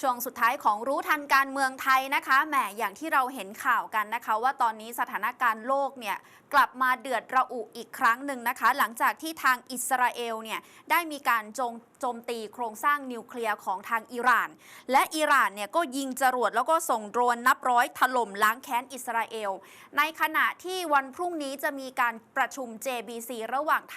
ช่วงสุดท้ายของรู้ทันการเมืองไทยนะคะแหมอย่างที่เราเห็นข่าวกันนะคะ ว่าตอนนี้สถานการณ์โลกเนี่ยกลับมาเดือดระอุอีกครั้งหนึ่งนะคะ หลังจากที่ทางอิสราเอลเนี่ยได้มีการโจงโจมตีโครงสร้างนิวเคลียร์ของทางอิหร่าน และอิหร่านเนี่ยก็ยิงจรวดแล้วก็ส่งโดรนนับร้อยถล่มล้างแค้นอิสราเอล ในขณะที่วันพรุ่งนี้จะมีการประชุม JBC ระหว่างไท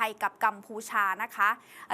ยกับกัมพูชานะคะ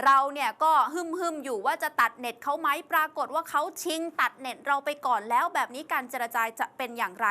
เราเนี่ยก็ฮึมฮึมอยู่ว่าจะตัดเน็ตเขาไหมปรากฏว่าเขาชิงตัดเน็ตเราไปก่อนแล้ว แบบนี้การเจรจาจะเป็นอย่างไร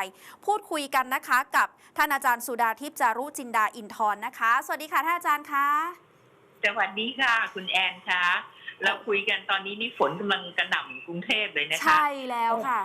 พูดคุยกันนะคะกับท่านอาจารย์สุดาทิพย์จารุจินดาอินทร์นะคะ สวัสดีค่ะท่านอาจารย์คะสวัสดีค่ะ คุณแอนคะเราคุยกันตอนนี้นี่ฝนกำลังกระหน่ำกรุงเทพเลยนะคะใช่แล้วค่ะ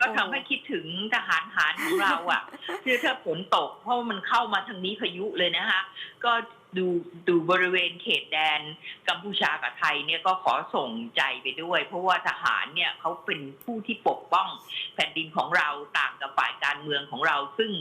ก็ทำให้คิดถึงทหารหารของเราอะคือถ้าฝนตกเพราะมันเข้ามาทางนี้พายุเลยนะคะ ก็ ดูดูบริเวณเขตแดนกัมพูชากับไทยเนี่ยก็ขอส่งใจไปด้วย เพราะว่าทหารเนี่ยเขาเป็นผู้ที่ปกป้องแผ่นดินของเราต่างกับฝ่ายการเมืองของเรา ซึ่ง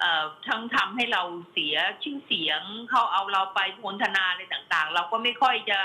เอ่อทั้งทำให้เราเสียชื่อเสียงเขาเอาเราไปพลธนาอะไรต่างๆ เราก็ไม่ค่อยจะ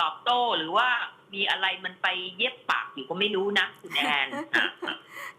ตอบโต้หรือว่ามีอะไรมันไปเย็บปากอยู่ก็ไม่รู้นะคุณแอน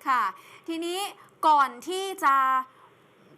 ค่ะ ทีนี้ก่อนที่จะ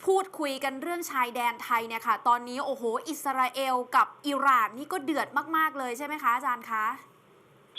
พูดคุยกันเรื่องชายแดนไทยเนี่ยค่ะ ตอนนี้โอ้โห อิสราเอลกับอิหร่านนี่ก็เดือดมาก ๆ เลยใช่ไหมคะอาจารย์คะ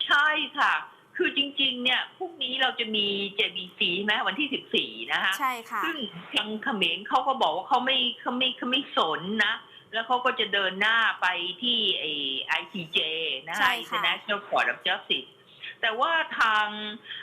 ใช่ค่ะ คือจริง ๆ เนี่ยพรุ่งนี้เราจะมี JBC ใช่ไหมวันที่ 14 นะคะ ใช่ค่ะ ซึ่งทางเขมรเขาก็บอกว่าเขาไม่เขาไม่เขาไม่สนนะ แล้วเขาก็จะเดินหน้าไปที่ไอ ICJ นะใช่คะค่ะ International Court of Justice แต่ว่าทาง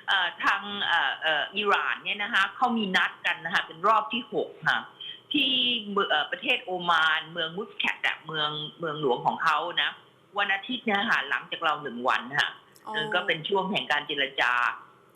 เอ่อทางเอ่อเอ่ออิหร่านเนี่ยนะคะเขามีนัดกันนะคะเป็นรอบที่หกค่ะที่เมืองเอ่อประเทศโอมาน เมืองมุสแคตอะเมืองเมืองหลวงของเขานะวันอาทิตย์เนะค่ะหลังจากเราหนึ่งวันค่ะโอ้เออก็เป็นช่วงแห่งการเจรจา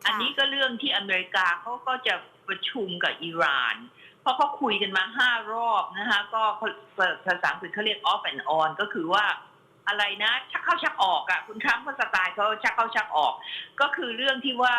ค่ะอันนี้ก็เรื่องที่อเมริกาเขาก็จะประชุมกับอิหร่าน เพราะเขาคุยกันมาห้ารอบนะคะก็เขาภาษาอังกฤษเขาเรียก off and on ก็คือว่า อะไรนะ ชักเข้าชักออกอะ่ะคุณทรัมป์เขาสไตล์เขาชักเข้าชักออก ก็คือเรื่องที่ว่า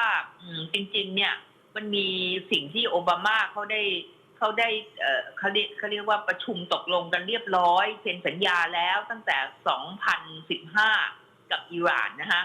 จริง ๆ เนี่ย มันมีสิ่งที่โอบามาเขาได้เขาได้เขาเรียกเขาเรียกว่าประชุมตกลงกันเรียบร้อยเซ็นสัญญาแล้วตั้งแต่ 2015 กับอิหร่านนะคะ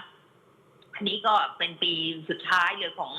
อันนี้ก็เป็นปีสุดท้ายเลยของ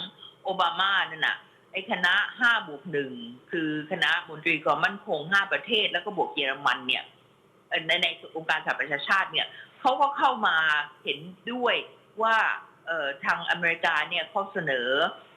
โอบามานั่นน่ะไอ้คณะห้าบวกหนึ่งคือคณะมนตรีความมั่นคงห้าประเทศแล้วก็บวกเยอรมันเนี่ย ในในองค์การสหประชาชาติเนี่ยเขาก็เข้ามาเห็นด้วยว่าเอ่อทางอเมริกาเนี่ยเขาเสนอ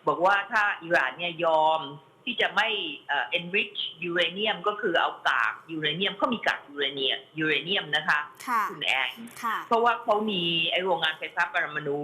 บอกว่าถ้าอิหร่านเนี่ยยอมที่จะไม่เอ่อ enrich uranium ก็คือเอากากยูเรเนียมเขามีกากยูเรเนียมยูเรเนียมนะคะค่ะคุณแอนค่ะเพราะว่าเขามีไอโรงงานไฟฟ้าปรมาณู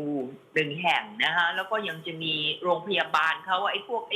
หนึ่งแห่งนะคะแล้วก็ยังจะมีโรงพยาบาลเขาไอพวกไอ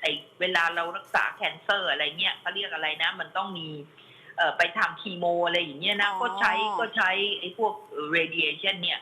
ไอเวลาเรารักษาแคนเซอร์อะไรเงี้ยเขาเรียกอะไรนะ มันต้องมีเอ่อ ไปทำคีโมอะไรอย่างเงี้ยนะอ๋อก็ใช้ก็ใช้ไอพวก radiation เนี่ย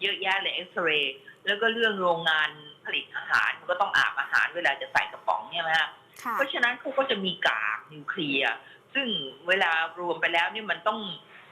เยอะแยะเลยเอ็กซเรย์แล้วก็เรื่องโรงงานผลิตอาหารก็ต้องอาบอาหารเวลาจะใส่กระป๋องเนี่ยนะฮะค่ะเพราะฉะนั้นเขาก็จะมีกากนิวเคลียร์ซึ่งเวลารวมไปแล้วเนี่ยมันต้อง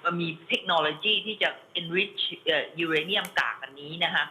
มันมีเทคโนโลยีที่จะ enrich เอ่อยูเรเนียมกากอันนี้นะคะ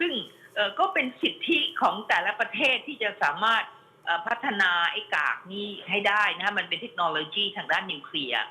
ซึ่งเอ่อก็เป็นสิทธิของแต่ละประเทศที่จะสามารถเอ่อ พัฒนาไอ้กากนี้ให้ได้นะคะมันเป็นเทคโนโลยีทางด้านนิวเคลียร์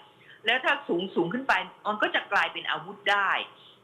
แล้วถ้าสูงสูงขึ้นไปมันก็จะกลายเป็นอาวุธได้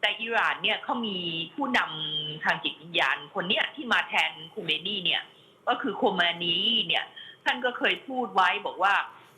แต่อิหร่านเนี่ยเขามีผู้นำทางจิตวิญญาณคนเนี้ยที่มาแทนคูเมนีเนี่ย ก็คือโคมานีเนี่ย ท่านก็เคยพูดไว้บอกว่า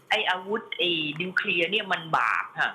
ไออาวุธไอนิวเคลียร์เนี่ยมันบาปค่ะ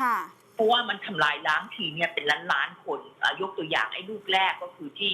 ค่ะเพราะว่ามันทำลายล้างทีเนี่ยเป็นล้านล้านๆคนอะยกตัวอย่างไอ้ลูกแรกก็คือที่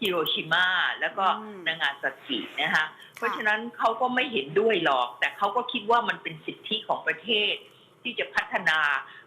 ฮิโรชิมาแล้วก็อืมนางาซากินะคะ เพราะฉะนั้นเขาก็ไม่เห็นด้วยหรอก แต่เขาก็คิดว่ามันเป็นสิทธิของประเทศ ที่จะพัฒนา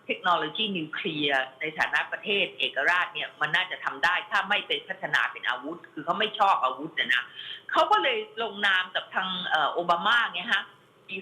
เทคโนโลยีนิวเคลียร์ในฐานะประเทศเอกราชเนี่ยมันน่าจะทำได้ถ้าไม่เป็นพัฒนาเป็นอาวุธ คือเขาไม่ชอบอาวุธนะนะเขาก็เลยลงนามกับทางโอบามาไงฮะปี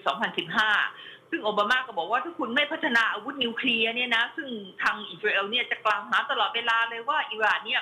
2015 ซึ่งโอบามาก็บอกว่าถ้าคุณไม่พัฒนาอาวุธนิวเคลียร์เนี่ยนะ ซึ่งทางอิสราเอลเนี่ยจะกล่าวหาตลอดเวลาเลยว่าอิหร่านเนี่ย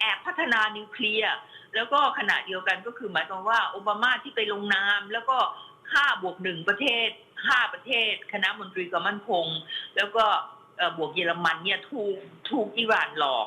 แอบพัฒนานิวเคลียร์ แล้วก็ขณะเดียวกันก็คือหมายความว่าโอบามาที่ไปลงนาม แล้วก็ห้าบวกหนึ่งประเทศห้าประเทศ คณะมนตรีความมั่นคง แล้วก็เอ่อบวกเยอรมันเนี่ยถูกถูกอิหร่านหลอก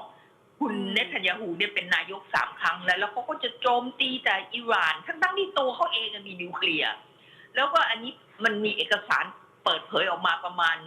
คุณอืมเนทันยาฮูเนี่ยเป็นนายกสามครั้งแล้ว แล้วเขาก็จะโจมตีแต่อิหร่าน ทั้งทั้งๆที่ตัวเขาเองอะมีนิวเคลียร์แล้วก็อันนี้มันมีเอกสารเปิดเผยออกมาประมาณ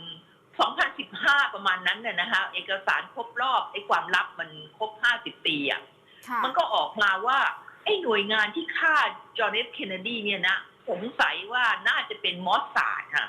2015 ประมาณนั้นน่ะนะคะเอกสารครบรอบไอ้ความลับมันครบ 50 ปีอะค่ะ มันก็ออกมาว่าไอ้หน่วยงานที่ฆ่าจอห์นเอฟเคนเนดีเนี่ยนะสงสัยว่าน่าจะเป็นมอสซาดค่ะ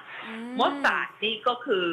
มอสซาดนี่ก็คือ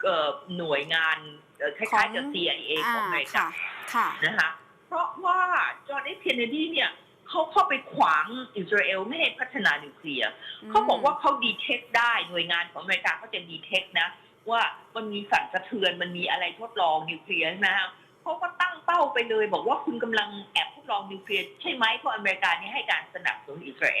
เอ่อหน่วยงานเอ่อคล้ายๆกับของ CIA ของอเมริกาค่ะค่ะนะคะเพราะว่าจอห์นเอฟเคนเนดีเนี่ยเขาเข้าไปขวางอิสราเอลไม่ให้พัฒนานิวเคลียร์เขาบอกว่าเขาดีเทคได้หน่วยงานของอเมริกาเขาจะดีเทคนะ ว่ามันมีสั่นสะเทือนมันมีอะไรทดลองนิวเคลียร์ใช่ไหมฮะ เขาก็ตั้งเป้าไปเลยบอกว่าคุณกำลังแอบทดลองนิวเคลียร์ใช่ไหมเพราะอเมริกานี่ให้การสนับสนุนอิสราเอ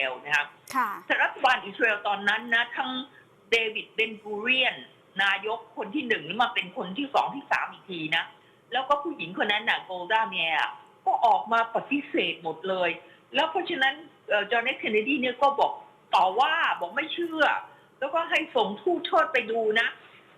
ลนะครับค่ะแต่รัฐบาลอิสราเอลตอนนั้นนะทั้งเดวิดเบนกูเรียน นายกคนที่หนึ่งแล้วมาเป็นคนที่สองที่สามอีกทีนะ แล้วก็ผู้หญิงคนนั้นน่ะโกลดาเมียก็ออกมาปฏิเสธหมดเลย แล้วเพราะฉะนั้นจอห์นเอฟเคนเนดีเนี่ยก็บอกต่อว่าบอกไม่เชื่อ แล้วก็ให้ส่งทูตเชิดไปดูนะ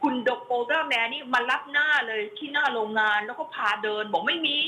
คุณดกโกลดาแมนนี่มารับหน้าเลยที่หน้าโรงงาน แล้วก็พาเดินบอกไม่มี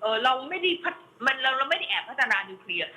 เออเราไม่ได้พัฒมันเราเราไม่ได้แอบพัฒนานิวเคลียร์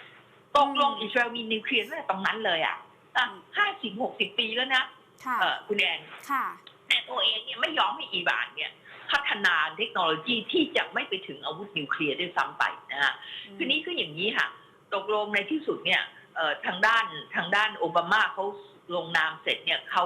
ตกลงอืมอิสราเอลมีนิวเคลียร์ตั้งแต่ตรงนั้นเลยอะอะห้าสิบหกสิบปีแล้วนะค่ะเออคุณแอนค่ะแต่ตัวเองเนี่ยไม่ยอมให้อิหร่านเนี่ยพัฒนาเทคโนโลยีที่จะไม่ไปถึงอาวุธนิวเคลียร์ด้วยซ้ำไปนะฮะทีนี้ก็อย่างนี้ค่ะ ตกลงในที่สุดเนี่ยเอ่อทางด้านทางด้านโอบามาเขาลงนามเสร็จเนี่ยเขา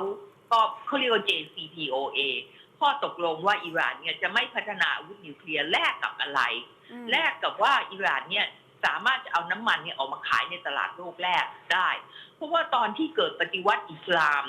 ก็เขาเรียกว่า JCPOA ข้อตกลงว่าอิหร่านเนี่ยจะไม่พัฒนาอาวุธนิวเคลียร์แลกกับอะไรอืมแลกกับว่าอิหร่านเนี่ยสามารถจะเอาน้ำมันเนี่ยออกมาขายในตลาดโลกแรกได้ เพราะว่าตอนที่เกิดปฏิวัติอิสลาม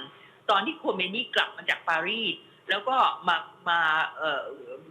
ตอนที่โคเมนีกลับมาจากปารีสแล้วก็มามาเอ่อ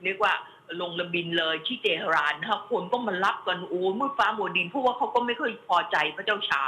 เรียกว่าลงระบินเลยที่เตหะรานนะครับคนก็มารับกันโอ้มืดฟ้ามัวดินเพราะว่าเขาก็ไม่ค่อยพอใจพระเจ้าชา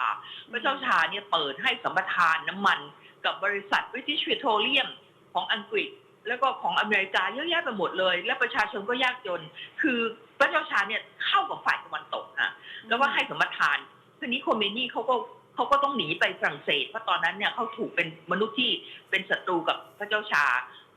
พระเจ้าชาเนี่ยเปิดให้สัมปทานน้ำมัน กับบริษัท British Petroleum ของอังกฤษ แล้วก็ของอเมริกาเยอะแยะไปหมดเลย และประชาชนก็ยากจน คือพระเจ้าชาเนี่ยเข้ากับฝ่ายตะวันตกค่ะแล้วก็ให้สัมปทานทีนี้โคเมนี่เขาก็เขาก็ต้องหนีไปฝรั่งเศสเพราะตอนนั้นเนี่ยเขาถูกเป็นมนุษย์ที่เป็นศัตรูกับพระเจ้าชา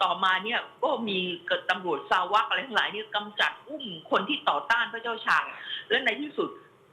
ต่อมาเนี่ยก็มีเกิดตำรวจซาวักอะไรทั้งหลายเนี่ยกำจัดอุ้มคนที่ต่อต้านพระเจ้าชา และในที่สุด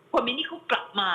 โคเมนี่เขากลับมา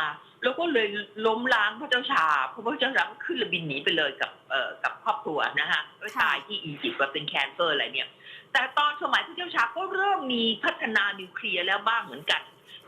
แล้วก็เลยล้มล้างพระเจ้าชาเพราะพระเจ้าชาก็ขึ้นเรือบินหนีไปเลยกับเอ่อกับครอบครัวนะฮะก็ตายที่อียิปต์ว่าเป็นแคนเซอร์อะไรเนี่ย แต่ตอนสมัยพระเจ้าชาก็เริ่มมีพัฒนานิวเคลียร์แล้วบ้างเหมือนกัน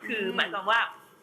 คือหมายความว่า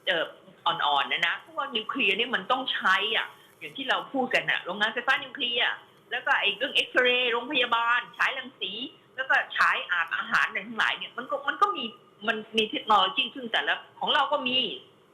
เอออ่อนๆนะนะเพราะว่านิวเคลียร์นี่มันต้องใช้อะอย่างที่เราพูดกันน่ะโรงงานไฟฟ้านิวเคลียร์แล้วก็ไอ้เรื่องเอ็กซเรย์โรงพยาบาลฉายรังสี แล้วก็ฉายอาบอาหารอะไรทั้งหลายเนี่ยมันก็มันก็มีมันมีเทคโนโลยีซึ่งแต่ละของเราก็มี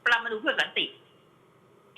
ปรมาณูเพื่อสันติ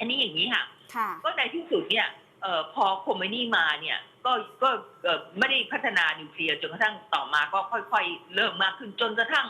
อันนี้อย่างนี้ค่ะ ค่ะ ก็ในที่สุดเนี่ยเอ่อพอโคเมนี่มาเนี่ย ก็ก็เอ่อไม่ได้พัฒนานิวเคลียร์จนกระทั่งต่อมาก็ค่อยๆ เริ่มมากขึ้นจนกระทั่ง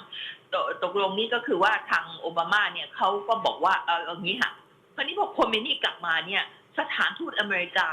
ตตกลงนี้ก็คือว่าทางโอบามาเนี่ยเขาก็บอกว่าเอออย่างนี้ค่ะคราวนี้พอโคเมนี่กลับมาเนี่ยสถานทูตอเมริกา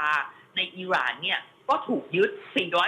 ในอิหร่านเนี่ยก็ถูกยึด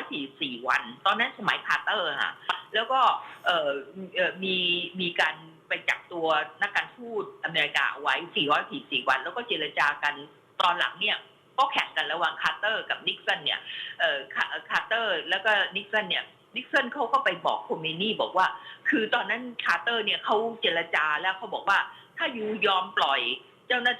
444 วัน ตอนนั้นสมัยคาร์เตอร์ค่ะ แล้วก็เอ่อเอ่อมีมีการ ไปจับตัวนักการทูตอเมริกาเอาไว้ 444 วัน แล้วก็เจรจากันตอนหลังเนี่ยก็แข่งกันระหว่างคาร์เตอร์กับนิกสันเนี่ยเอ่อคาคาร์เตอร์แล้วก็นิกสันเนี่ยนิกสันเขาก็ไปบอกโคเมนี่บอกว่า คือตอนนั้นคาร์เตอร์เนี่ยเขาเจรจาแล้วเขาบอกว่าถ้ายูยอมปล่อยเจ้าหน้า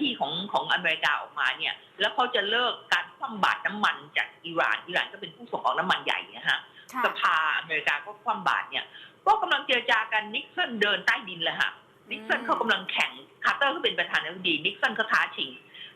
ที่ของของอเมริกาออกมาเนี่ย แล้วเขาจะเลิกการคว่ำบาตรน้ำมันจากอิหร่านอิหร่านก็เป็นผู้ส่งออกน้ำมันใหญ่นะฮะค่ะสภาอเมริกาก็คว่ำบาตรเนี่ย ก็กำลังเจรจากันนิกสันเดินใต้ดินเลยค่ะนิกสันเขากำลังแข่งคาร์เตอร์ก็เป็นประธานาธิบดีนิกสันเขาท้าชิง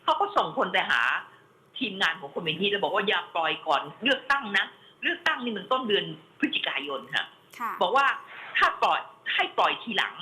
เขาก็ส่งคนไปหาทีมงานของคอมมิวนิสต์แล้วบอกว่าอย่าปล่อยก่อนเลือกตั้งนะเลือกตั้งนี่มันต้นเดือนพฤศจิกายนค่ะค่ะบอกว่าถ้าปล่อยให้ปล่อยทีหลัง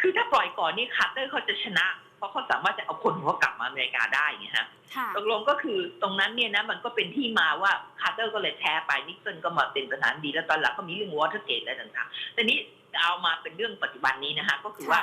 คือถ้าปล่อยก่อนนี่คาร์เตอร์เขาจะชนะเพ ราะเขาสามารถจะเอาคนของเขากลับมาอเมริกาได้ไงฮะค่ะตกลงก็คือตรงนั้นเนี่ยนะมันก็เป็นที่มาว่าคาร์เตอร์ก็เลยแพ้ไปนิกสันก็มาเป็นประธานาธิบดีแล้วตอนหลังก็มีเรื่องวอเตอร์เกตอะไรต่างๆแต่นี้เอามาเป็นเรื่องปัจจุบันนี้นะคะก็คือว่า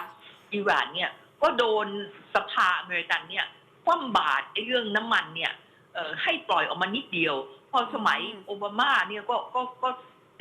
อิหร่านเนี่ยก็โดนสภาอเมริกันเนี่ยคว่ำบาตรไอ้เรื่องน้ำมันเนี่ยเอ่อให้ปล่อยออกมานิดเดียว พอสมัยอืมโอบามาเนี่ยก็ก็ก็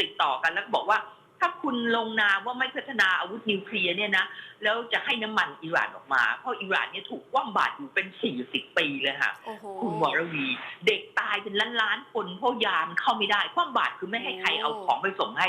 ติดต่อกันแล้วก็บอกว่า ถ้าคุณลงนามว่าไม่พัฒนาอาวุธนิวเคลียร์เนี่ยนะแล้วจะให้น้ำมันอิหร่านออกมา เพราะอิหร่านเนี่ยถูกคว่ำบาตรอยู่เป็น 40 ปีเลยค่ะโอ้โหคุณวรวี เด็กตายเป็นล้านล้านๆคนเพราะยามนเข้าไม่ได้ความบาตรคือไม่ให้ใครเอาของไปส่งให้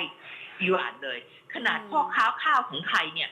อิหร่านเลย ขนาดอืมพ่อค้าข้าวของไทยเนี่ย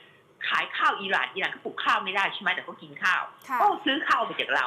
ขายข้าวอิหร่านอิหร่านก็ปลูกข้าวไม่ได้ใช่ไหมแต่ก็กินข้าวค่ะก็ซื้อข้าวมาจากเรา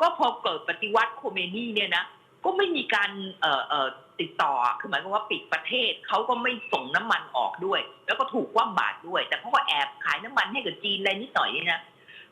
ก็พอเกิดปฏิวัติโคเมนีเนี่ยนะก็ไม่มีการเอ่อเอ่อ ติดต่อคือหมายความว่าปิดประเทศเขาก็ไม่ส่งน้ำมันออกด้วย แล้วก็ถูกว่ำบาตรด้วย แต่เขาก็แอบขายน้ำมันให้กับจีนอะไรนิดหน่อยนี่นะ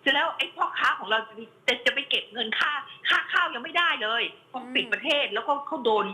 เสร็จแล้วไอ้พ่อค้าของเราจะจะไปเก็บเงินค่าค่าข้าวยังไม่ได้เลยเพราะอืมปิดประเทศแล้วก็เขาโดน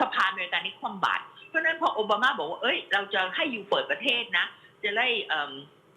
สภาอเมริกานี่คว่ำบาตรเพราะนั้นพอโอบามาบอกว่าเอ้ย เราจะให้อยู่เปิดประเทศนะ จะได้เอ่อ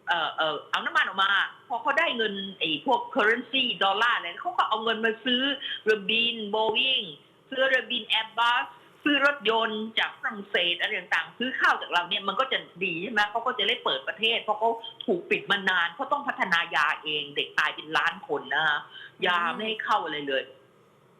เอ่อเอ่อเอาน้ำมันออกมา พอเขาได้เงินไอ้พวก currency ดอลลาร์อะไรเขาก็เอาเงินมาซื้อเรือบินโบวิงซื้อเรือบินแอร์บัส ซื้อรถยนต์จากฝรั่งเศสอะไรต่างๆ ซื้อข้าวจากเราเนี่ยมันก็จะดีใช่ไหมเขาก็จะได้เปิดประเทศ เพราะเขาถูกปิดมานานเขาต้องพัฒนายาเองเด็กตายเป็นล้านคนนะฮะยาไม่ให้เข้าอะไรเลย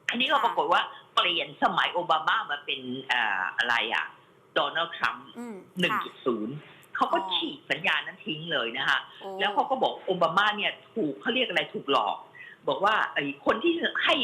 อันนี้ก็ปรากฏว่าเปลี่ยนสมัยโอบามามาเป็นอ่าอะไรอะโดนัลด์ทรัมป์อืมหนึ่งค่ะจุดศูนย์เขาก็อ๋อฉีกสัญญานั้นทิ้งเลยนะคะโอ้แล้วเขาก็บอกโอบามาเนี่ยถูกเขาเรียกอะไรถูกหลอก บอกว่าไอ้คนที่ให้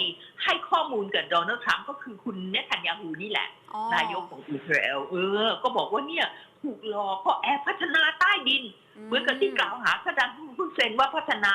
ให้ข้อมูลกับโดนัลด์ทรัมป์ก็คือคุณเนทันยาฮูนี่แหละอ๋อนายกของอิสราเอลเออ ก็บอกว่าเนี่ยถูกหลอกเพราะแอบพัฒนาใต้ดิน เหมือนกับที่กล่าวหาซาดัมฮุสเซนว่าพัฒนา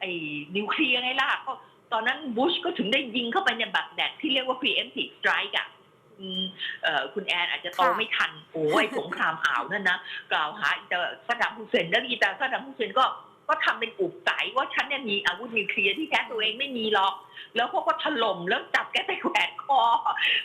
ไอ้นิวเคลียร์ไงล่ะก็ตอนนั้นบุชก็ถึงได้ยิงเข้าไปในบักแดดที่เรียกว่า preemptive strike อะอืมเอ่อคุณแอนอาจจะโตไม่ทัน โอ้ยสงครามอ่าวนั่นนะ กล่าวหาอิตาซาดัมฮุสเซนแล้วอีตาซาดัมฮุสเซนก็ ก็ทำเป็นอุบไสว่าฉันเนี่ยมีอาวุธนิวเคลียร์ที่แท้ตัวเองไม่มีหรอก แล้วเขาก็ถล่มแล้วจับแกไปแขวนคอ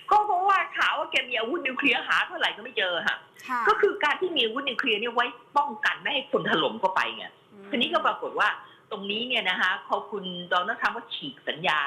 ก็เพราะว่าข่าวว่าแกมีอาวุธนิวเคลียร์หาเท่าไหร่ก็ไม่เจอค่ะค่ะก็คือการที่มีอาวุธนิวเคลียร์เนี่ยไว้ป้องกันไม่ให้คนถล่มเข้าไปไงทีนี้ก็ปรากฏว่าตรงนี้เนี่ยนะคะเขาคุณโดนัลด์ทรัมป์ก็ฉีกสัญญา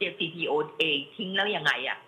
JCPOA ทิ้งแล้วยังไงอะ่ะ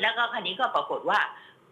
แล้วก็คันนี้ก็ปรากฏว่า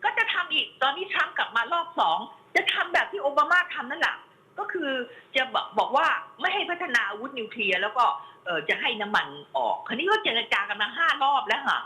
ก็จะทำอีกตอนนี้ทรัมป์กลับมารอบสองจะทำแบบที่โอบามาทำนั่นแหละ ก็คือจะบอกบอกว่าไม่ให้พัฒนาอาวุธนิวเคลียร์แล้วก็เออจะให้น้ำมันออกคันนี้ก็เจรจากันมาห้ารอบแล้วค่ะ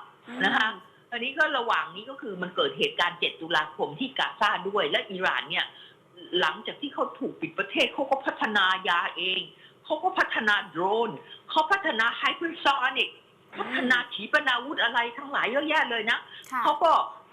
นะคะอันนี้ก็ระหว่างนี้ก็คือมันเกิดเหตุการณ์ 7 ตุลาคมที่กาซาด้วย และอิหร่านเนี่ย หลังจากที่เขาถูกปิดประเทศเขาก็พัฒนายาเอง เขาก็พัฒนาโดรน เขาพัฒนาไฮเปอร์ซอนิก พัฒนาขีปนาวุธอะไรทั้งหลายเยอะแยะเลยนะ ค่ะ เขาก็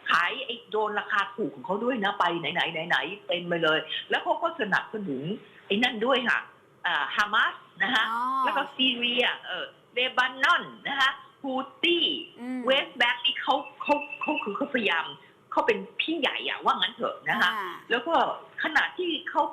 ขายไอ้โดรนราคาถูกของเขาด้วยนะไปไหนไหนไหนไหนๆเต็มไปเลย แล้วเขาก็สนับสนุนไอ้นั่นด้วยค่ะอ่าฮามาสนะฮะอ๋อแล้วก็ซีเรียเออเลบานอนนะคะฮูตี้อืมเวสแบ็กนี่เขาเขาเขาคือเขาพยายามเขาเป็นพี่ใหญ่อะว่างั้นเถอะนะคะอ่าแล้วก็ขณะที่เขา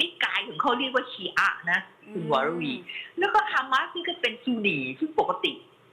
นิกายของเขาเรียกว่าชีอะนะ คุณวรวี แล้วก็ฮามาสนี่ก็เป็นซูนีซึ่งปกติ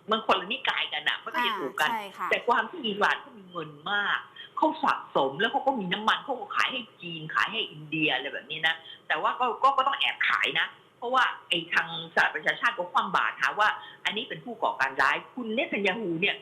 มันคนละนิกายกันอะมันก็จะถูกกันใช่ค่ะแต่ความที่อิหร่านเขามีเงินมากเขาสะสมแล้วเขาก็มีน้ำมันเขาก็ขายให้จีนขายให้อินเดียอะไรแบบนี้นะแต่ว่าก็ก็ก็ต้องแอบขายนะ เพราะว่าไอ้ทางสหประชาชาติก็ความบาดหาว่า อันนี้เป็นผู้ก่อการร้ายคุณเนทันยาฮูเนี่ย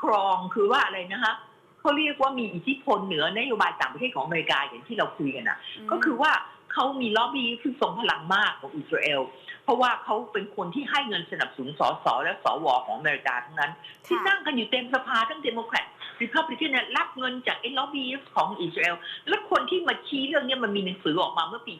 ครองคือว่าอะไรนะคะเขาเรียกว่ามีอิทธิพลเหนือนโยบายต่างประเทศของอเมริกาอย่างที่เราคุยกันนะก็คือว่าเขามีล็อบบี้ที่ทรงพลังมากของอิสราเอล เพราะว่าเขาเป็นคนที่ให้เงินสนับสนุนสสและสวของอเมริกาทั้งนั้น ที่ค่ะนั่งกันอยู่เต็มสภาทั้งเดโมแครตริพับลิกันเนี่ยรับเงินจากไอ้ล็อบบี้ของอิสราเอลและคนที่มาชี้เรื่องเนี้ยมันมีหนังสือออกมาเมื่อปี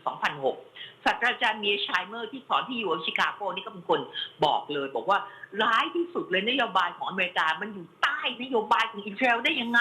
2006ศาสตราจารย์เมียชายเมอร์ที่สอนที่อยู่ชิคาโกนี่ก็เป็นคนบอกเลย บอกว่าร้ายที่สุดเลยนโยบายของอเมริกามันอยู่ใต้นโยบายของอิสราเอลได้ยังไง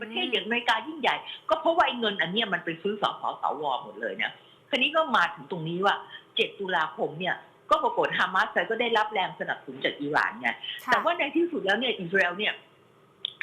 ประเทศอย่างอเมริกายิ่งใหญ่ ก็เพราะว่าไอ้เงินอันเนี้ยมันไปซื้อสสสวหมดเลยเนี่ยคราวนี้ก็มาถึงตรงนี้ว่า 7 ตุลาคมเนี่ยก็ปรากฏฮามาสก็ได้รับแรงสนับสนุนจากอิหร่านไงค่ะแต่ว่าในที่สุดแล้วเนี่ยอิสราเอลเนี่ย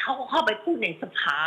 เขาเข้าไปพูดในสภา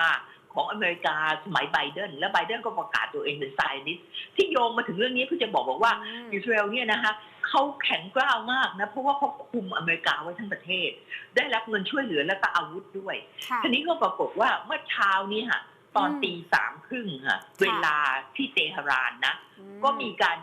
ของอเมริกาสมัยไบเดนแล้วไบเดนก็ประกาศตัวเองเป็นไซนิสที่โยงมาถึงเรื่องนี้เพื่อจะบอกบอกว่าอืมอิสราเอลเนี่ยนะคะเขาแข็งกร้าวมากนะ เพราะว่าเขาคุมอเมริกาไว้ทั้งประเทศ ได้รับเงินช่วยเหลือและก็อาวุธด้วยค่ะทีนี้ก็ปรากฏว่าเมื่อเช้านี้ค่ะ ตอนอืมตีสามครึ่งค่ะ เวลาที่เตหะรานนะอืก็มีการ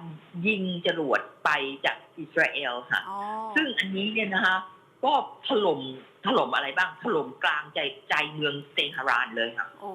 ยิงจรวดไปจากอิสราเอลค่ะอ๋อซึ่งอันนี้เนี่ยนะคะ ก็ถล่มถล่มอะไรบ้าง ถล่มกลางใจใจเมืองเตหะรานเลยค่ะโอ้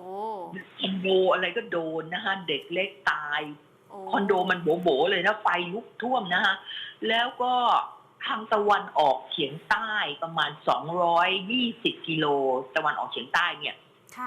คอนโดอะไรก็โดนนะคะเด็กเล็กตายโอ้คอนโดมันโบ๋ๆเลยนะไฟลุกท่วมนะคะ แล้วก็ทางตะวันออกเฉียงใต้ประมาณ 220 กิโลตะวันออกเฉียงใต้เนี่ยค่ะ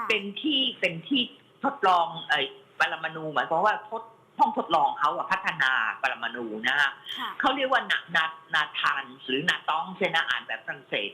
เป็นที่เป็นที่ทดลองไอ้ปรมาณูหมายความว่าทดห้องทดลองเขาอะพัฒนาปรมาณูนะฮะค่ะเขาเรียกว่านานานาทานหรือนาต้องเซนะอ่านแบบฝรั่งเศส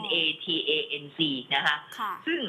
N A T A N C นะฮะค่ะซึ่ง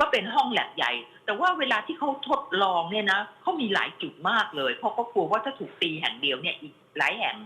ก็เป็นห้องแลบใหญ่ แต่ว่าเวลาที่เขาทดลองเนี่ยนะเขามีหลายจุดมากเลย เพราะเขากลัวว่าถ้าถูกตีแห่งเดียวเนี่ยอีกหลายแห่ง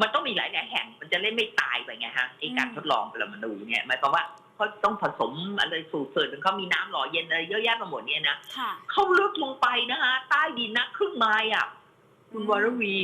มันต้องมีหลายหลายๆแห่ง มันจะเล่นไม่ตายไปไงฮะไอการอืมทดลองปรมาณูเนี่ยหมายความว่า เขาต้องผสมอะไรสูตรเสริมเขามีน้ำหล่อเย็นอะไรเยอะแยะไปหมดเนี่ยนะค่ะเขาลึกลงไปนะคะใต้ดินนะครึ่งไม้อะคุณวรวี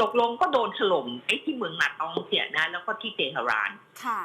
ตกลงก็โดนถล่มไอ้ที่เมืองนาตองเสียนะ แล้วก็ที่เตหะรานค่ะ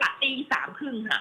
กะตีสามครึ่งค่ะ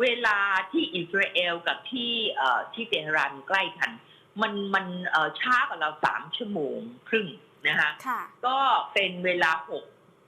เวลาที่อิสราเอลกับที่เอ่อที่เตหะรานใกล้กัน มันมันเอ่อช้ากว่าเราสามชั่วโมงครึ่งนะคะค่ะก็เป็นเวลาหก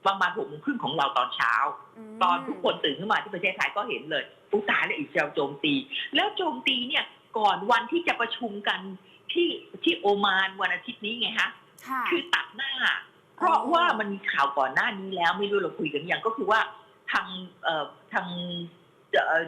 ประมาณหกโมงครึ่งของเราตอนเช้ามตอนทุกคนตื่นขึ้นมาที่ประเทศไทยก็เห็นเลยอุยตายแล้วอิสราเอลโจมตี แล้วโจมตีเนี่ยก่อนวันที่จะประชุมกันที่ที่โอมานวันอาทิตย์นี้ไงฮะค่ะคือตัดหน้า เพราะว่ามันมีข่าวก่อนหน้านี้แล้วไม่รู้เราคุยกันยังก็คือว่าทางเอ่อทาง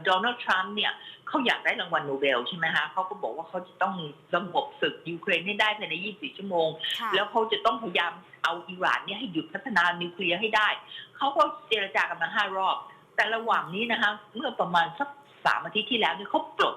โดนัลด์ทรัมป์เนี่ยเขาอยากได้รางวัลโนเบลใช่ไหมฮะเขาก็บอกว่าเขาจะต้องสงบศึกยูเครนให้ได้ภายใน 24 ชั่วโมงค่ะแล้วเขาจะต้องพยายามเอาอิหร่านเนี่ยให้หยุดพัฒนานิวเคลียร์ให้ได้ เขาก็เจรจากันมาห้ารอบ แต่ระหว่างนี้นะคะเมื่อประมาณสักสามอาทิตย์ที่แล้วเนี่ยเขาปลด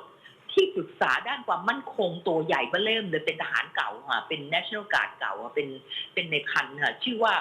ที่ปรึกษาด้านความมั่นคงตัวใหญ่เบ้อเริ่มเลยเป็นทหารเก่าค่ะเป็น national guard เก่าอะเป็นเป็นในพันค่ะชื่อว่า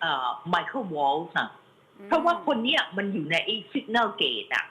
เอ่อ Michael Waltz ค่ะเพราะว่าคนเนี้ยมันอยู่ในไอ้ signal gate อะ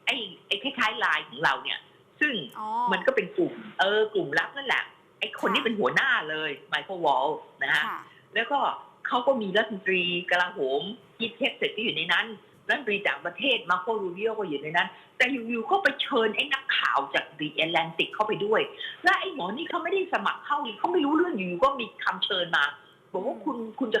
ไอ้ไอ้คล้ายๆไลน์ของเราเนี่ย ซึ่งอ๋อมันก็เป็นกลุ่ม เออกลุ่มลับนั่นแหละไอ้คนนี้ค่ะเป็นหัวหน้าเลยไมเคิลวอลนะฮะค่ะแล้วก็เขาก็มีรัฐมนตรีกลาโหมยีเทคเสร็จก็อยู่ในนั้นรัฐมนตรีต่างประเทศมาโครูบิโอก็อยู่ในนั้น แต่อยู่ๆก็ไปเชิญไอ้นักข่าวจากดีแอตแลนติกเข้าไปด้วย และไอ้หมอนี่เขาไม่ได้สมัครเข้าเลยเขาไม่รู้เรื่องอยู่ๆก็มีคำเชิญมา บอกว่าคุณคุณจะ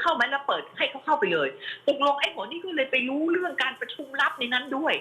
เข้าไหมแล้วเปิดให้เขาเข้าไปเลยตกลงไอ้หมอนี่ก็เลยไปรู้เรื่องการประชุมลับในนั้นด้วย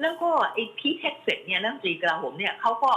แล้วก็ไอ้พีเท็กเสร็จเนี่ยรัฐมนตรีกลาโหมเนี่ยเขาก็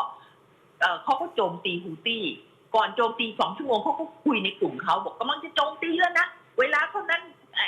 เอ่อเขาก็โจมตีฮูตี้ ก่อนโจมตีสองชั่วโมงเขาก็คุยในกลุ่มเขาบอกกำลังจะโจมตีแล้วนะเวลาเท่านั้น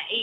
ไอ้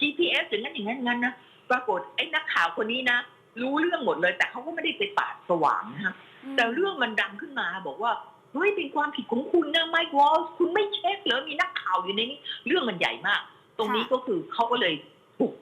GPS อย่างนั้นอย่างนั้นอย่างนั้นนะปรากฏไอ้นักข่าวคนนี้นะรู้เรื่องหมดเลย แต่เขาก็ไม่ได้ไปปาดสว่างนะฮะมแต่เรื่องมันดังขึ้นมาบอกว่า เฮ้ยเป็นความผิดของคุณนะไมค์วอลส์คุณไม่เช็คเหรอมีนักข่าวอยู่ในนี้ เรื่องมันใหญ่มาก ตรงนี้ก็คือเขาก็เลยถูก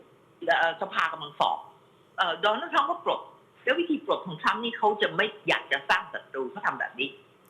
เอ่อสภากำลังสอบเอ่อดอนัลด์ทรัมป์ก็ปลด แล้ววิธีปลดของทรัมป์นี่เขาจะไม่อยากจะสร้างศัตรูเขาทำแบบนี้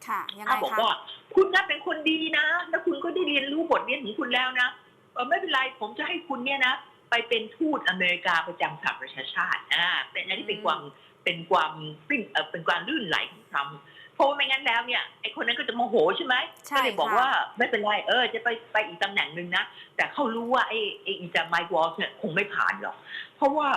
ค่ะยังไงถ้าบอกคะว่าคุณน่าเป็นคนดีนะ แล้วคุณก็ได้เรียนรู้บทเรียนของคุณแล้วนะเออไม่เป็นไรผมจะให้คุณเนี่ยนะไปเป็นทูตอเมริกาประจำสหประชาชาติอ่าเป็นอันนี้เป็นความเป็นความปิ้นเออเป็นความลื่นไหลของทรัมป์ เพราะว่าไม่งั้นแล้วเนี่ยไอคนนั้นก็จะโมโหใช่ไหมใช่ก็เลยบอกค่ะว่าไม่เป็นไรเออ จะไปไปอีกตำแหน่งหนึ่งนะแต่เขารู้ว่าไอ้ไอ้อีจาไมค์วอลส์เนี่ยคงไม่ผ่านหรอก เพราะว่า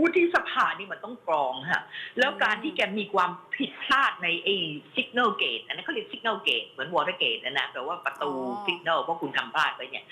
วุฒิสภานี่มันต้องกรองฮะแล้วการที่แกมีความผิดพลาดในไอ้สิกเนลเกตอันนั้นเขาเรียกสิกเนลเกตเหมือนวอเตอร์เกตนะนะแปลว่าประตูอ๋อสิกเนลเพราะคุณทำพลาดไปเนี่ย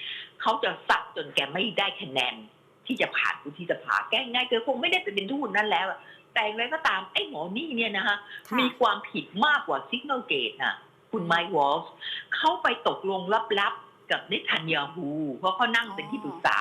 เขาจะสับจนแกไม่ได้คะแนนที่จะผ่านวุฒิสภาแกง่ายเกินคงไม่ได้ไปเป็นทูตนั่นแล้วอะ แต่อย่างไรก็ตามไอ้หมอนี่เนี่ยนะฮะค่ะ มีความผิดมากกว่าสิกเนลเกตน่ะ คุณไมค์วอลส์เขาไปตกลงลับๆ กับเนทันยาฮูเพราะเขานั่งเป็นที่ปรึกษา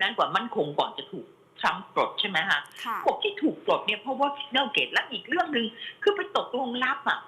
ด้านความมั่นคงก่อนจะถูกทรัมป์ปลดใช่ไหมฮะค่ะ พวกที่ถูกปลดเนี่ยเพราะว่าสิกเนลเกตและอีกเรื่องหนึ่งคือไปตกลงลับอะ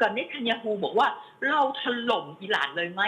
กับเนทันยาฮูบอกว่าเราถล่มอิหร่านเลยไหม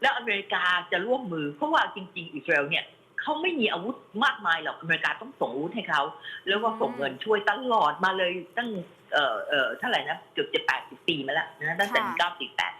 แล้วอเมริกาจะร่วมมือ เพราะว่าจริง ๆ อิสราเอลเนี่ย เขาไม่มีอาวุธมากมายหรอกอเมริกาต้องส่งอาวุธให้เขาแล้วก็ส่งเงินช่วยตลอดมาเลยตั้งเอ่อเอ่อเท่าไหร่นะเกือบจะแปดสิบปีมาแล้วนะตั้งแต่ค่ะเก้าสิบแปด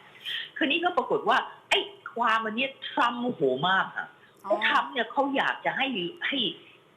คืนนี้ก็ปรากฏว่า ไอ้ความมันเนี่ยทรัมป์โมโหมากอะอ๋เพอราะทรัมป์เนี่ยเขาอยากจะให้ให้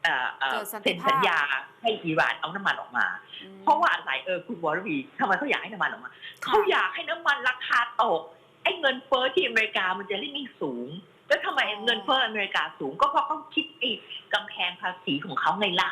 เอ่อเอ่อเกิดสันติเซ็นภาพสัญญาให้อิหร่านเอาน้ำมันออกมาอืมเพราะว่าอะไรเออคุณวรวีทำไมเขาอยากให้น้ำมันออกมาเขาอยากให้น้ำมันราคาตกไอ้เงินเฟ้อที่อเมริกามันจะได้ไม่สูง แล้วทำไมเงินเฟ้ออเมริกาสูง ก็เพราะเขาคิดไอ้กำแพงภาษีของเขาไงล่ะ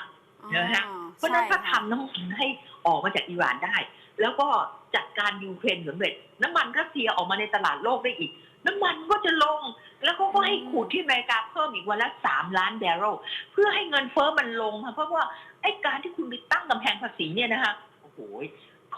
นะฮะอ๋อเพราะฉะนั้นถ้าใช่ค่ะทำน้ำมันให้ออกมาจากอิหร่านได้ แล้วก็จัดการยูเครนสำเร็จ น้ำมันรัสเซียออกมาในตลาดโลกได้อีก น้ำมันก็จะลง แล้วเขาก็ให้ขูดที่อเมริกาเพิ่มอีกวันละสามล้านแบเรลเพื่อให้เงินเฟ้อมันลงค่ะเพราะว่าไอ้การที่คุณไปตั้งกำแพงภาษีเนี่ยนะคะโอ้โห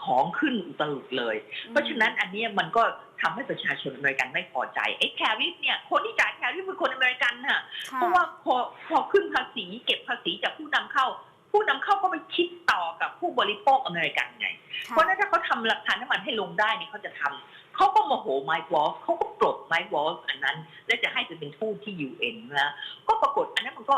ของขึ้นอุตลุดเลย เพราะฉะนั้นอันเนี้ยมันก็ ทำให้ประชาชนอเมริกันไม่พอใจไอ้แคริฟเนี่ยคนที่จ่ายแคริฟเป็นคนอเมริกันน่ะค่เพราะว่าพอพอขึ้นภาษีเก็บภาษีจากผู้นำเข้า ผู้นำเข้าก็ไปคิดต่อกับผู้บริโภคอเมริกันไงค่ะเพราะฉะนั้นถ้าเขาทำราคาน้ำมันให้ลงได้เนี่ยเขาจะทำเขาก็โมโหไมค์วอลส์เขาก็ปลดไมค์วอลส์อันนั้น และจะให้ไปเป็นทูตที่ยูเอ็นนะก็ปรากฏอันนั้นมันก็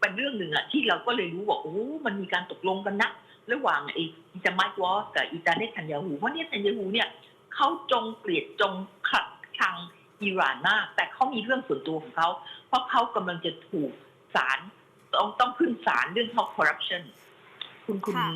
เป็นเรื่องหนึ่งอะที่เราก็เลยรู้ว่าโอ้มันมีการตกลงกันนะระหว่างไอ้อิจาไมค์วอลส์กับอิจาเนตันยาฮูเพราะเนี่ยเนตันยาฮูเนี่ย เขาจงเกลียดจงขัดชังอิหร่านมาก แต่เขามีเรื่องส่วนตัวของเขา เพราะเขากำลังจะถูกศาลต้องต้องขึ้นศาลเรื่องของคอร์รัปชันคุณคุณค่ะ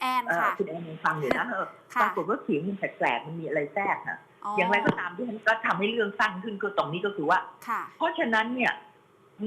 แอนเอ่อค่ะคุณแอนยังฟังอยู่นะเออค่ะปรากฏว่าเสียงมันแปลกๆมันมีอะไรแทรกนะอ๋ออย่างไรก็ตามที่ฉันก็ทำให้เรื่องสั้นขึ้นก็ตรงนี้ก็คือว่าค่ะเพราะฉะนั้นเนี่ย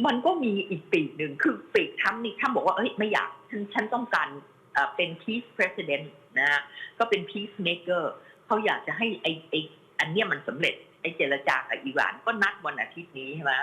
มันก็มีอีกปีกหนึ่งคือปีกทั้งนี่ท่านบอกว่าเอ้ยไม่อยากฉันฉันต้องการเอ่อเป็น peace president นะฮะก็เป็น peace maker เขาอยากจะให้ไอ้ไอ้อันเนี้ยมันสำเร็จไอ้เจรจากับอิหร่านก็นัดวันอาทิตย์นี้ใช่ไหม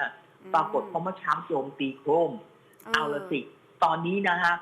ปรากฏพอเมื่อเช้าโจมตีโครม เอาละสิ ตอนนี้นะฮะ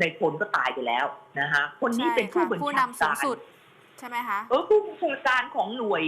ในพลก็ตายไปแล้วนะฮะคนนี้เป็นผู้บัญผู้ชานำสูกางรสุดใช่ไหมคะเออผู้บัญชาการของหน่วย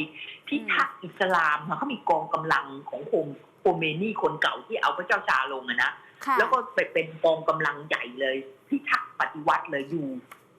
พิทักษ์อิสลามค่ะเขามีกองกำลังของโคมโคเมนี่คนเก่าที่เอาพระเจ้าชาลงอะนะค่ะแล้วก็ไปเป็นกองกำลังใหญ่เลยพิทักษ์ปฏิวัติเลยอยู่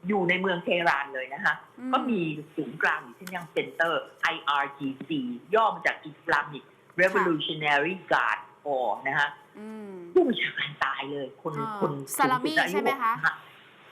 อยู่ในเมืองเทหรานเลยนะคะอืก็มีศูนย์กลางอยู่ที่ยังเซ็นเตอร์ IRGC ย่อมาจาก Islamic Revolutionary Guard อนะฮะอืมผู้บัญชาการตายเลย คนอ่าคนซาลามี่สูงสุดอายุใช่ไหมคะ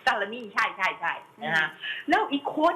ซาลามี่ใช่ใช่ใช่นะฮะแล้วอีกคน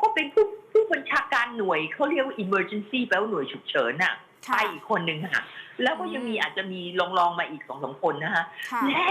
ก็เป็นผู้ผู้บัญชาการหน่วยเขาเรียกว่า emergency แปลว่าหน่วยฉุกเฉินน่ะค่ะไปอีกคนหนึ่งค่ะ แล้วก็ยังมีอืมอาจจะมีลองลองๆมาอีกสองสามคนนะฮะค่ะและ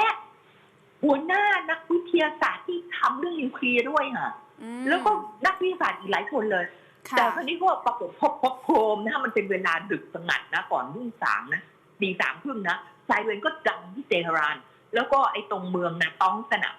หัวหน้านักวิทยาศาสตร์ที่ทำเรื่องนิวเคลียร์ด้วยค่ะอืมแล้วก็นักวิทยาศาสตร์อีกหลายคนเลยค่ะแต่คราวนี้ก็ปรากฏพบพบโครมนะฮะมันเป็นเวลาดึกสงัดนะ ก่อนรุ่งสางนะตีสามครึ่งนะไซเรนก็ดังที่เตหะราน แล้วก็ไอ้ตรงเมืองนาต้องสนะ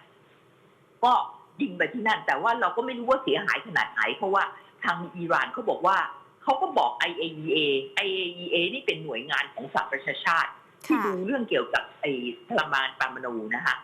ก็ยิงไปที่นั่น แต่ว่าเราก็ไม่รู้ว่าเสียหายขนาดไหน เพราะว่าทางอิหร่านเขาบอกว่าเขาก็บอก IAEA IAEA นี่เป็นหน่วยงานของสหประชาชาติ ที่ค่ะดูเรื่องเกี่ยวกับไอ้พลังงานปรมาณูนะคะ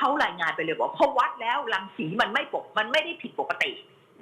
เขารายงานไปเลยบอกว่าพอวัดแล้วรังสีมันไม่ปกมันไม่ได้ผิดปกติ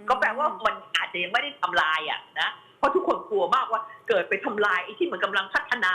ก็แปลว่ามันอาจจะยังไม่ได้ทำลายอะนะเพราะทุกคนกลัวมากว่าเกิดไปทำลายไอ้ที่มันกำลังพัฒนา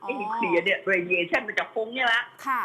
ไอ้นิวเคลียร์เนี่ย radiation มันจะฟุ้งใช่ไหมค่ะ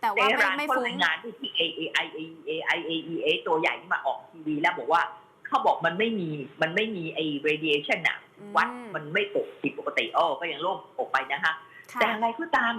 แต่เตว่าหะไม่รานไม่เขาฟุ้งรายงานที่ที่ IAEA IAEA ตัวใหญ่ที่มาออกทีวีแล้วบอกว่าเขาบอกมันไม่มีมันไม่มีไอ้ radiation อะวัดมันไม่ปกผิดปกติอ้อก็ยังโล่งอกไปนะคะค่ะแต่อะไรก็ตาม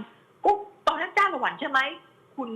ก็ตอนนั้นจ้าละวันใช่ไหม คุณ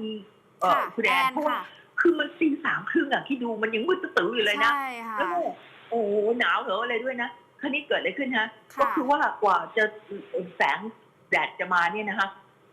เออค่ะคุณแอนเพราะว่าค่ะคือมันตีสามครึ่งอะที่ดูมันยังมืดตื้อๆอยู่เลยนะใช่ค่ะแล้วก็โอ้โหหนาวเหรออะไรด้วยนะคราวนี้เกิดอะไรขึ้นฮะค่ะก็คือว่ากว่าจะแสงแดดจะมาเนี่ยนะคะ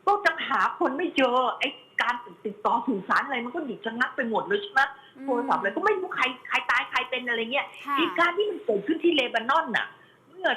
ก็จะหาคนไม่เจอไอ้การติดต่อสื่อสารอะไรมันก็ดิบชะงักไปหมดเลยใช่ไหมโทรศัพท์อะไรก็ไม่รู้ใครใครตายใครเป็นอะไรเงี้ยค่ะเหตุการณ์ที่มันเกิดขึ้นที่เลบานอนน่ะ เมื่อ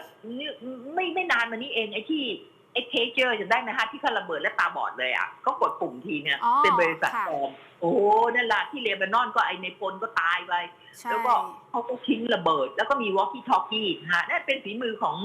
ไม่ไม่นานมานี้เองไอ้ที่ ไอ้เพเจอร์จะได้ไหมฮะที่เขาระเบิดและตาบอดเลยอะก็กดปุ่มทีเนี่ยอ๋อเป็นบริษัทค่ะปลอมโอ้โหนั่นแหละที่เลบานอนก็ไอ้ในพลก็ตายไปใช่ แล้วก็เขาก็ทิ้งระเบิด แล้วก็มีวอลกี้ทอ k กี้นะฮะนั่นเป็นฝีมือของ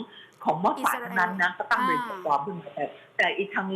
ของมอสฟาดทั้งนั้นนะก็ตั้งบริษัทปลอมขึ้นมาแต่แต่อีกทาง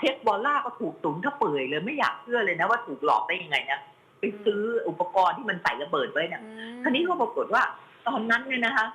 เฮดบอลล่าก็ถูกตุนถ้าเปื่อยเลยไม่อยากเชื่อเลยนะว่าถูกหลอกได้ยังไงนะไปซื้ออุปกรณ์ที่มันใส่ระเบิดไว้เนี่ย อืม คราวนี้ก็ปรากฏว่าตอนนั้นเนี่ยนะคะ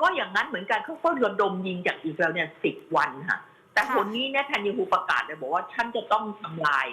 ก็อย่างนั้นเหมือนกันเขาก็ระดมยิงจากอิสราเอลเนี่ยสิบวันค่ะ แต่ค่ะคนนี้เนี่ยทันยูฮูประกาศเลยบอกว่าฉันจะต้องทำลาย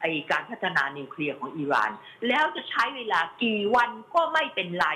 ไอการพัฒนานิวเคลียร์ของอิหร่าน แล้วจะใช้เวลากี่วันก็ไม่เป็นไร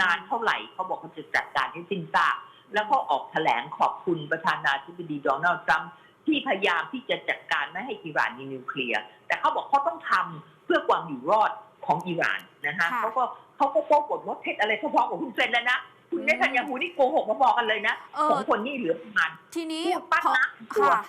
นานเท่าไหร่เขาบอกเขาจะจัดการให้สิ้นซากแล้วก็ออกแถลงขอบคุณประธานาธิบดีโดนัลด์ทรัมป์ที่พยายามที่จะจัดการไม่ให้อิหร่านมีนิวเคลียร์ แต่เขาบอกเขาต้องทำเพื่อความอยู่รอดของอิหร่านนะคะค่ะเขาก็เขาก็โกดว่าเท็จอะไรเขาพอกับคุณเซนแล้วนะ คุณเนทันยาฮูนี่โกหกมาบอกกันเลยนะเอสอองคนนี่เหลือประมาณทีนี้พูดปั้นพอนะตัวค่ะ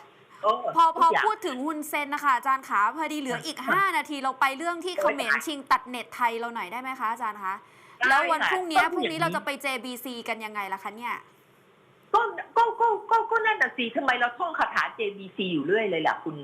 เออพอพอทุกย่างพูดถึงฮุนเซนนะคะอาจารย์ขาพอดีเหลืออีก 5 นาทีเราไปเรื่องที่โอ้เขยมรตายชิงตัดเน็ตไทยเราหน่อยได้ไหมคะอาจารย์คะได้แล้ววันค่ะพรุ่งนี้ก็พรุ่งนี้อย่เราจะไป JBC กันยังไงล่ะคะเนี่ยก็ก็ก็ก็ก็นั่นน่ะสิทำไมเราท่องคาถา JBC อยู่เรื่อยเลยล่ะคุณ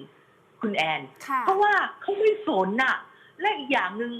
คุณแอนค่ะเพราะว่าเขาไม่สนน่ะ และอีกอย่างหนึ่ง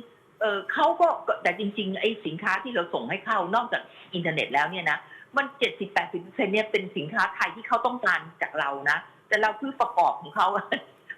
เออเขาก็แต่จริง ๆ ไอ้สินค้าที่เราส่งให้เข้านอกจากอินเทอร์เน็ตแล้วเนี่ยนะมันเจ็ดสิบแปดสิบเปอร์เซ็นเนี่ยเป็นสินค้าไทยที่เขาต้องการจากเรานะ แต่เราคือประกอบของเขา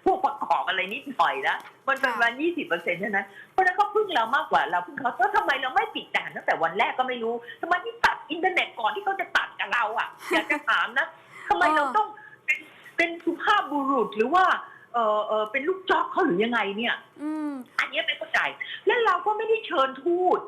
พวกประกอบอะไรนิดหน่อยนะมันเป็นประมาณยี่สิบเปอร์เซ็นต์เท่านั้นเพราะฉะนั้นเขาพึ่งเรามากกว่าเราพึ่งเขาแล้วทำไมเราไม่ปิดด่านตั้งแต่วันแรกก็ไม่รู้ทำไมที่ตัดอินเทอร์เน็ตก่อนที่เขาจะตัดกับเราอะอยากจะถามนะทำไมเราต้องเป็นเป็นสุภาพบุรุษหรือว่า เออเออเป็นลูกจอกเขาหรือยังไงเนี่ยอืมอันเนี้ยไม่เข้าใจ และเราก็ไม่ได้เชิญทูต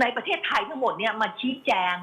ในประเทศไทยทั้งหมดเนี่ยมาชี้แจง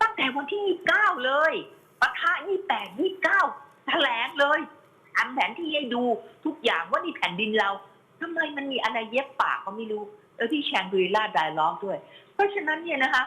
ตั้งแต่วันที่ 29 เลยปะทะ28 29 แถลงเลยทำแผนที่ให้ดูทุกอย่างว่านี่แผ่นดินเราทำไมมันมีอะไรเย็บปากก็ไม่รู้แล้วที่แชงกรีลาไดล็อกด้วย เพราะฉะนั้นเนี่ยนะคะ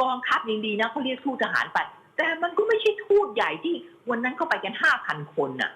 กองทัพยังดีนะเขาเรียกทูตทหารไปแต่มันก็ไม่ใช่ทูตใหญ่ที่วันนั้นเข้าไปกัน5,000คนน่ะ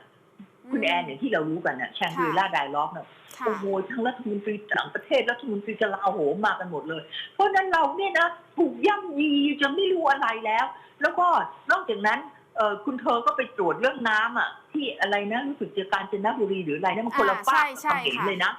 คุณแอนอย่างที่เรารู้กันนะแชงกรีล่าไดล็อกเนี่ยค่ะโอ้โหทั้งรัฐมนตรีต่างประเทศรัฐมนตรีกลาโหมมากันหมดเลย เพราะฉะนั้นเราเนี่ยนะถูกย่ำยีจนไม่รู้อะไรแล้ว แล้วก็นอกจากนั้นเออคุณเธอก็ไปตรวจเรื่องน้ำอะ ที่อะไรนะรู้สึกจะการจนบุรีหรืออะไรนะมันคนละอ่าป้ากใช่กับเห็นค่ะเลยนะ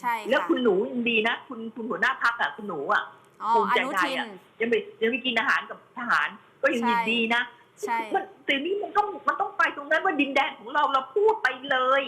ใช่แล้วค่ะคุณหนูยังดีนะ คุณคุณหัวหน้าพักอะคุณหนูอะอ๋อภูมิอใจนุไทยทินอะยังไปยังไปกินอาหารกับทหาร ก็ยังใช่ยินดีนะ ใช่มันแต่นี่มันต้องมันต้องไปตรงนั้นว่าดินแดนของเราเราพูดไปเลย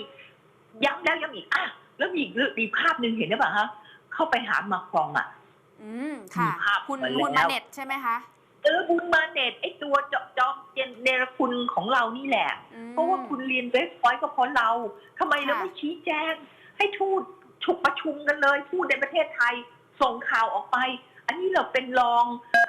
ย้ำแล้วย้ำอีกอะแล้วมีอีกเรื่องอีกภาพหนึ่งเห็นไหมปะฮะเข้าไปหามาครองอะ อืมค่ะมีภาพคุณมาแล้วคุณมาเน็ตใช่ไหมคะเออบุญมาเน็ตไอตัวจอจอมเจนเนรคุณของเรานี่แหละอืมเพราะว่าคุณเรียนเวสพอยต์ก็เพราะเราทำไมเราค่ะไม่ชี้แจง ให้ทูตฉุกประชุมกันเลยทูตในประเทศไทยส่งข่าวออกไป อันนี้เราเป็นรอง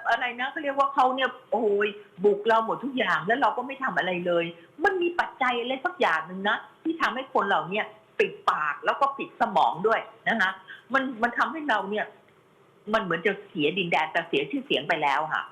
อะไรนะเขาเรียกว่าเขาเนี่ยโอ้ยบุกเราหมดทุกอย่างแล้วเราก็ไม่ทำอะไรเลย มันมีปัจจัยอะไรสักอย่างหนึ่งนะที่ทำให้คนเราเนี่ยปิดปากแล้วก็ปิดสมองด้วยนะคะมันมันทำให้เราเนี่ย มันเหมือนจะเสียดินแดนแต่เสียชื่อเสียงไปแล้วค่ะ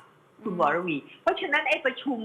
คุณวรวี เพราะฉะนั้นไอ้ประชุม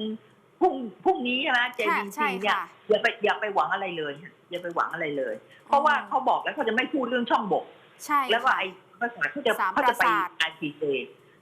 พรุ่งพรุ่งนี้นะเจค่ะดีใช่ซีเนี่ยค่ะอย่าไปอย่าไปหวังอะไรเลย อย่าไปหวังอะไรเลย เพราะว่าเขาบอกแล้วเขาจะไม่พูดเรื่องช่องบก ใช่แล้วก็ค่ะไอ้ ภาษาเขาจะสามเขาจะไปปราสาท ไอพีเจ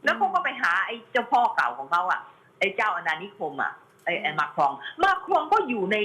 แล้วเขาก็ไปหาไอ้เจ้าพ่อเก่าของเขาอะไอ้เจ้าอนานิคมอะไอ้ไอ้มาครอง มาครองก็อยู่ใน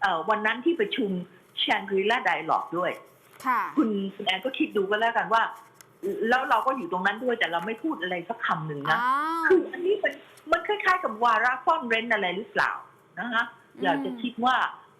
เอ่อวันนั้นที่ประชุมแชงกรีลาไดล็อกด้วย ค่ะ คุณคุณแอนก็คิดดูก็แล้วกันว่า แล้วเราก็อยู่ตรงนั้นด้วยแต่เราไม่พูดอะไรสักคำหนึ่งนะ อ้าว คืออันนี้มันมันคล้ายๆกับวาระซ่อนเร้นอะไรหรือเปล่านะคะอยากจะคิดว่า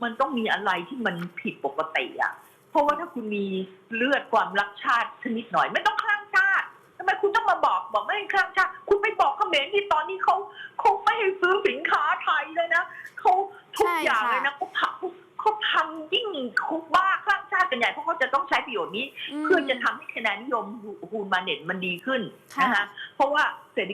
มันต้องมีอะไรที่มันผิดปกติอะ เพราะว่าถ้าคุณมีเลือดความรักชาติชนิดหน่อย ไม่ต้องคลั่งชาติทำไมคุณต้องมาบอกบอกไม่ให้คลั่งชาติ คุณไปบอกเขมรที่ตอนนี้เขาเขาไม่ให้ซื้อสินค้าไทยเลยนะเขาทุกใช่อย่างค่ะเลยนะเขาพังเขาพังยิ่งเขาบ้าคลั่งชาติกันใหญ่เพราะเขาจะต้องใช้ประโยชน์นี้ เพื่อจะทำให้คะแนนนิยมฮูนมาเน็ตมันดีขึ้นค่ะนะคะเพราะว่าเศรษฐ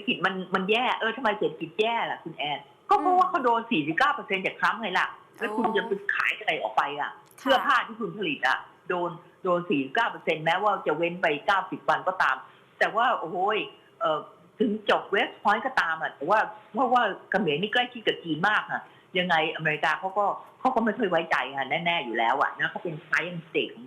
กิจมันมันแย่เออทำไมเศรษฐกิจแย่ล่ะคุณแอนก็เพราะว่าเขาโดน 49%จากทรัมป์ไงล่ะ แล้วคุณโอ้จะไปขายอะไรออกไปอะ เสื้อผ้าที่คุณผลิตอะโดนโดน49%แม้ว่าจะเว้นไป90วันก็ตาม แต่ว่าโอ้โหยเออถึงจบเวสพอยต์ก็ตามอะแต่ว่าเพราะว่าเขมรนี่ใกล้ชิดกับจีนมากอะ ยังไงอเมริกาเขาก็เขาก็ไม่เคยไว้ใจค่ะแน่ ๆ อยู่แล้วอะนะเขาเป็นไซเอนสเตทของ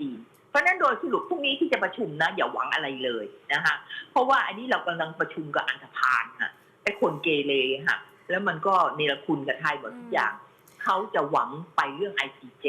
จีน เพราะฉะนั้นโดยสรุปพรุ่งนี้ที่จะประชุมนะ อย่าหวังอะไรเลยนะคะเพราะว่าอันนี้เรากำลังประชุมกับอันธพาลค่ะไอ้คนเกเรค่ะ แล้วมันก็เนรคุณกับไทยหมดทุกอย่างเขาจะหวังไปเรื่อง IPJ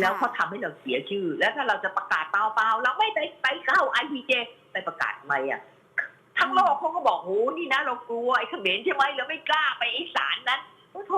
แล้วเขาทำให้เราเสียชื่อ แล้วถ้าเราจะประกาศเปล่าๆเราไม่ไปไปเข้า IPJ ไปประกาศทำไมอะทั้งโลกเขาก็บอกโอ้นี่นะเรากลัวไอ้เขมรใช่ไหมเราไม่กล้าไปไอ้ศาลนั้นโอ้โห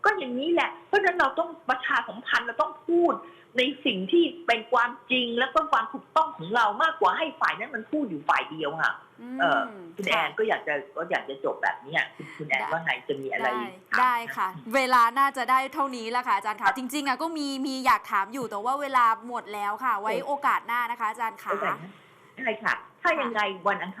ก็อย่างนี้แหละ เพราะฉะนั้นเราต้องประชาสัมพันธ์เราต้องพูด ในสิ่งที่เป็นความจริงและก็ความถูกต้องของเรามากกว่าให้ฝ่ายนั้นมันพูดอยู่ฝ่ายเดียวค่ะเออคุณแอนก็อยากจะก็อยากจะจบแบบเนี้ยคุณคุณแอนว่าไงจะมีอะไรได้ถามได้ค่ะ เวลาน่าจะได้เท่านี้แล้วค่ะอาจารย์ค่ะจริงๆอะก็มีมีอยากถามอยู่แต่ว่าเวลาหมดแล้วค่ะ ไว้โอกาสหน้านะคะ อาจารย์ค่ะเข้าใจนะใช่ค่ะ ถ้ายังไงวันอังค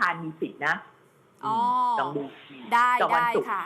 ารมีสิทธินะอ๋อลองดูได้แต่วันได้ศุกร์ค่ะ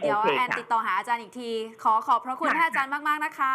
เดี๋ยวโอเคแอนค่ะติดต่อหาอาจารย์อีกที ขอขอบพระคุณค่ะท่านอาจารย์มาก ๆ นะคะ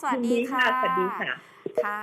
สวัสยินดีค่ะสวัสดีค่ะค่ะ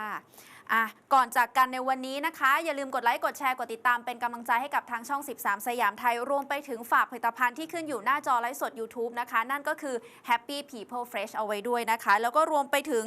อะ ก่อนจากกันในวันนี้นะคะ อย่าลืมกดไลค์ กดแชร์ กดติดตามเป็นกำลังใจให้กับทางช่อง 13 สยามไทย รวมไปถึงฝากผลิตภัณฑ์ที่ขึ้นอยู่หน้าจอไลฟ์สด YouTube นะคะ นั่นก็คือ Happy People Fresh เอาไว้ด้วยนะคะ แล้วก็รวมไปถึง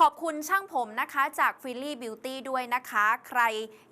ขอบคุณช่างผมนะคะจาก f r e e l y Beauty ด้วยนะคะ ใคร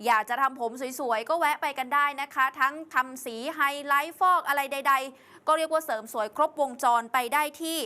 อยากจะทำผมสวยๆ ก็แวะไปกันได้นะคะ ทั้งทำสีไฮไลท์ฟอกอะไรใด ๆ ก็เรียกว่าเสริมสวยครบวงจรไปได้ที่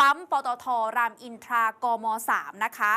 ปั๊มปตทรามอินทรากม 3 นะคะ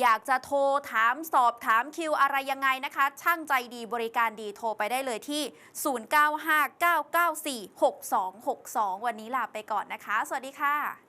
อยากจะโทรถามสอบถามคิวอะไรยังไงนะคะ ช่างใจดีบริการดีโทรไปได้เลยที่ 0959946262 วันนี้ลาไปก่อนนะคะ สวัสดีค่ะ